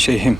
Şeyhim,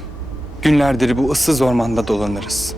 günlerdir bu ıssız ormanda dolanırız.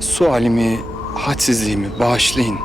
Sualimi, hadsizliğimi bağışlayın.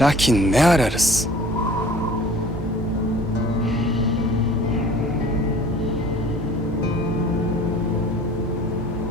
Lakin ne ararız?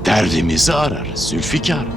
Derdimizi ararız Zülfikar.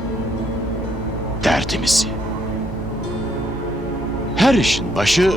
Derdimizi. Her işin başı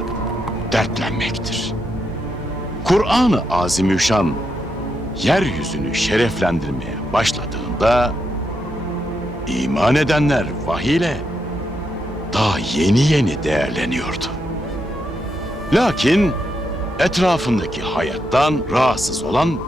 dertlenmektir. Kur'an-ı Azimüşşan yeryüzünü şereflendirmeye başladığında iman edenler vahiyle daha yeni yeni değerleniyordu. Lakin etrafındaki hayattan rahatsız olan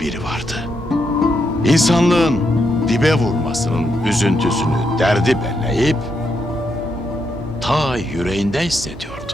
biri vardı. İnsanlığın dibe vurmasının üzüntüsünü derdi belleyip ta yüreğinde hissediyordu.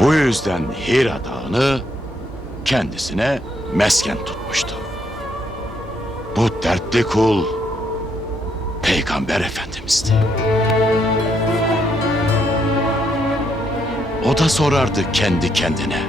Bu yüzden Hira Dağı'nı kendisine mesken tutmuştu. Bu dertli kul Peygamber Efendimiz'di. O da sorardı kendi kendine.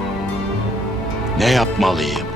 Ne yapmalıyım?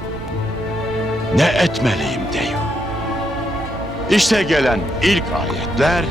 ne etmeliyim diyor. İşte gelen ilk ayetler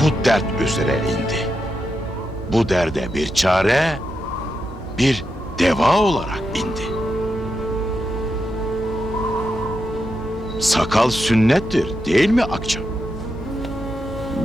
bu dert üzere indi. Bu derde bir çare, bir deva olarak indi. Sakal sünnettir değil mi Akça?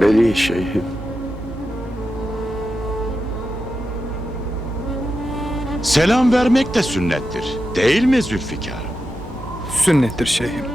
Beli şeyhim. Selam vermek de sünnettir değil mi Zülfikar? Sünnettir şeyhim.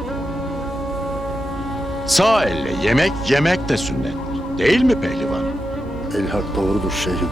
Sağ elle yemek yemek de sünnettir değil mi pehlivan? Elhak doğrudur şeyhim.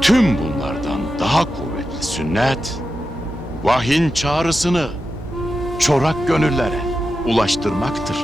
Tüm bunlardan daha kuvvetli sünnet, vahyin çağrısını çorak gönüllere ulaştırmaktır.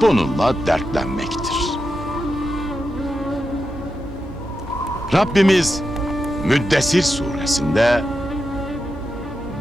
Bununla dertlenmektir. Rabbimiz Müddessir suresinde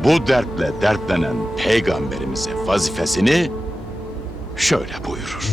bu dertle dertlenen peygamberimize vazifesini şöyle buyurur.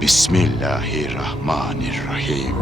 Bismillahirrahmanirrahim.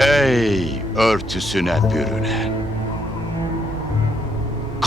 Ey örtüsüne bürünen!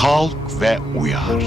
Kalk ve uyar.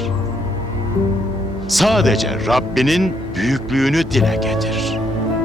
Sadece Rabbinin büyüklüğünü dile getir.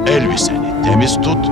Elbiseni temiz tut,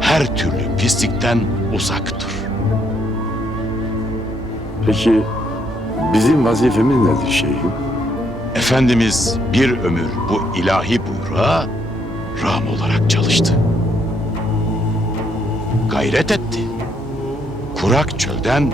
her türlü pislikten uzak dur. Peki bizim vazifemiz nedir şeyhim? Efendimiz bir ömür bu ilahi buyruğa ram olarak çalıştı. Gayret etti. Kurak çölden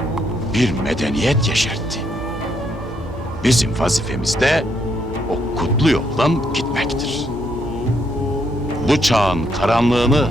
bir medeniyet yeşertti. Bizim vazifemiz de o kutlu yoldan gitmektir. Bu çağın karanlığını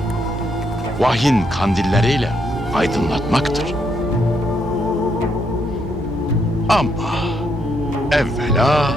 vahyin kandilleriyle aydınlatmaktır. Ama evvela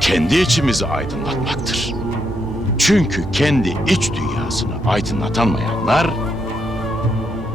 kendi içimizi aydınlatmaktır. Çünkü kendi iç dünyasını aydınlatamayanlar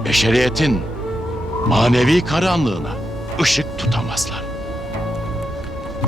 beşeriyetin manevi karanlığına ışık tutamazlar.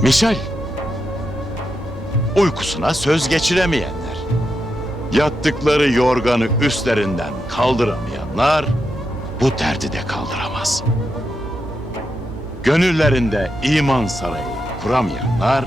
Misal uykusuna söz geçiremeyenler, yattıkları yorganı üstlerinden kaldıramayanlar bu derdi de kaldıramaz. Gönüllerinde iman sarayı kuramayanlar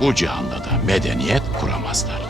bu cihanda da medeniyet kuramazlar.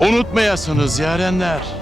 Unutmayasınız yarenler.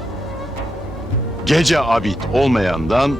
Gece abid olmayandan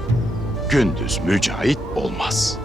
gündüz mücahit olmaz.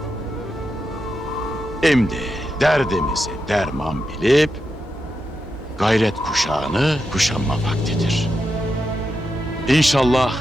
Şimdi derdimizi derman bilip gayret kuşağını kuşanma vaktidir. İnşallah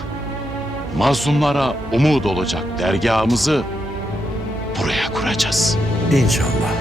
mazlumlara umut olacak dergahımızı buraya kuracağız. İnşallah.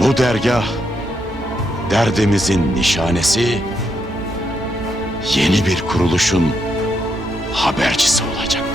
Bu dergah derdimizin nişanesi yeni bir kuruluşun habercisi olacak.